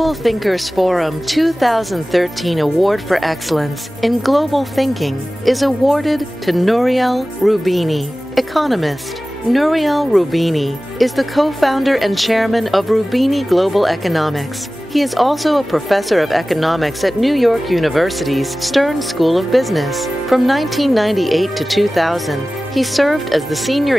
Global Thinkers Forum 2013 Award for Excellence in Global Thinking is awarded to Nouriel Roubini, economist. Nouriel Roubini is the co founder and chairman of Roubini Global Economics. He is also a professor of economics at New York University's Stern School of Business. From 1998 to 2000, he served as the senior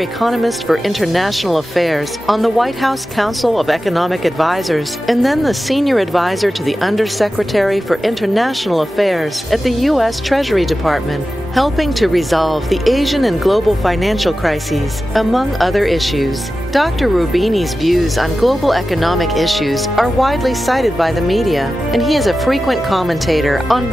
economist for international affairs on the White House Council of Economic Advisers and then the senior advisor to the Undersecretary for International Affairs at the U.S. Treasury Department, helping to resolve the Asian and global financial crises, among other issues. Dr. Roubini's views on global economic issues are widely cited by the media, and he is a frequent commentator on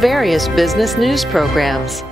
various business news programs.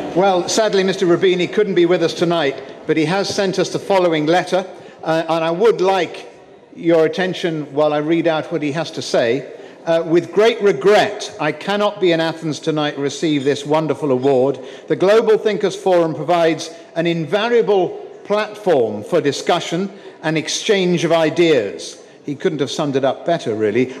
Well, sadly, Mr. Roubini couldn't be with us tonight, but he has sent us the following letter, uh, and I would like your attention while I read out what he has to say. Uh, with great regret, I cannot be in Athens tonight to receive this wonderful award. The Global Thinkers Forum provides an invariable platform for discussion and exchange of ideas. He couldn't have summed it up better, really.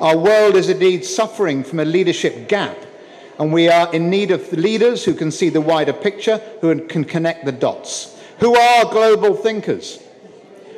Our world is indeed suffering from a leadership gap, and we are in need of leaders who can see the wider picture, who can connect the dots. Who are global thinkers?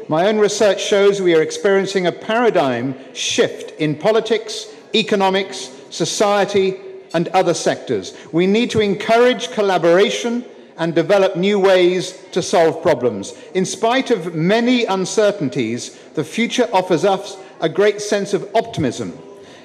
My own research shows we are experiencing a paradigm shift in politics, economics, society, and other sectors. We need to encourage collaboration and develop new ways to solve problems. In spite of many uncertainties, the future offers us a great sense of optimism.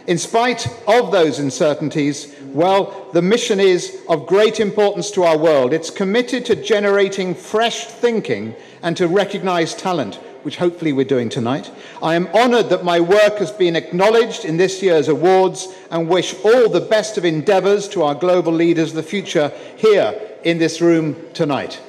In spite of those uncertainties, well, the mission is of great importance to our world. It's committed to generating fresh thinking and to recognize talent which hopefully we're doing tonight. I am honoured that my work has been acknowledged in this year's awards and wish all the best of endeavours to our global leaders of the future here in this room tonight.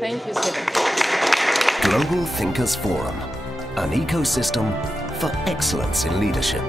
Thank you, Stephen. Global Thinkers Forum, an ecosystem for excellence in leadership.